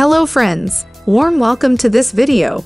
Hello friends, warm welcome to this video.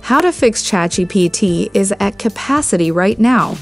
How to fix ChatGPT is at capacity right now.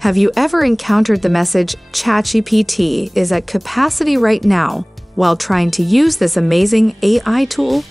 Have you ever encountered the message ChatGPT is at capacity right now while trying to use this amazing AI tool?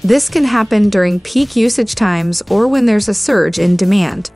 This can happen during peak usage times or when there's a surge in demand.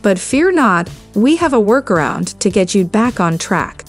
But fear not, we have a workaround to get you back on track.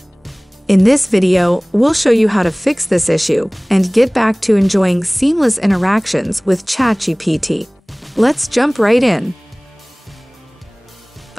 In this video, we'll show you how to fix this issue and get back to enjoying seamless interactions with ChatGPT. Let's jump right in.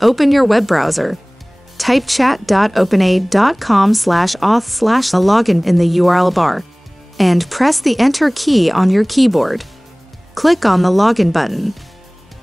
Open your web browser. Type chat.openai.com slash auth slash the login in the URL bar and press the Enter key on your keyboard. Click on the Login button.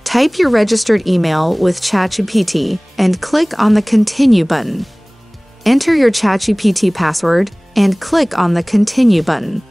Type your registered email with ChatGPT and click on the Continue button. Enter your ChatGPT password and click on the Continue button.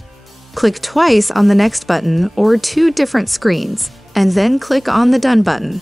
Click twice on the next button or two different screens, and then click on the Done button.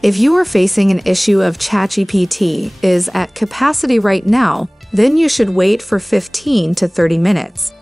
If you are facing an issue of ChatGPT is at capacity right now, then you should wait for 15 to 30 minutes.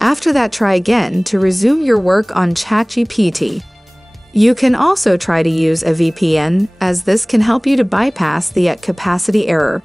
After that, try again to resume your work on ChatGPT. You can also try to use a VPN, as this can help you to bypass the at capacity error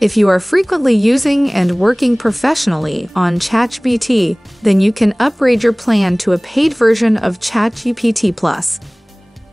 if you are frequently using and working professionally on ChatGPT, then you can upgrade your plan to a paid version of ChatGPT Plus.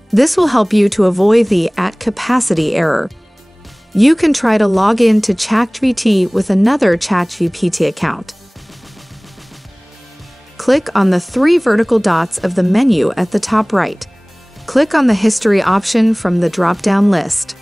This will help you to avoid the at capacity error. You can try to log in to ChatGPT with another ChatGPT account. Click on the three vertical dots of the menu at the top right. Click on the History option from the drop-down list.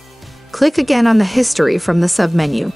Click again on the History from the submenu.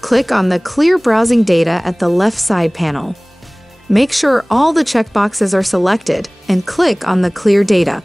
Click on the Clear Browsing Data at the left side panel. Make sure all the checkboxes are selected and click on the Clear Data.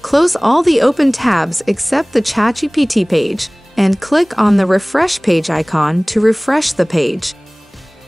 Close all the open tabs except the ChatGPT page and click on the Refresh Page icon to refresh the page.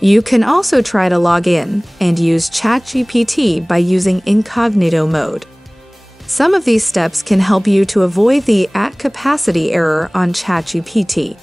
You can also try to log in and use ChatGPT by using incognito mode. Some of these steps can help you to avoid the at capacity error on ChatGPT.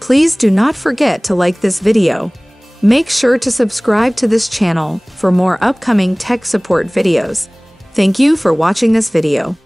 Please do not forget to like this video. Make sure to subscribe to this channel for more upcoming tech support videos. Thank you for watching this video.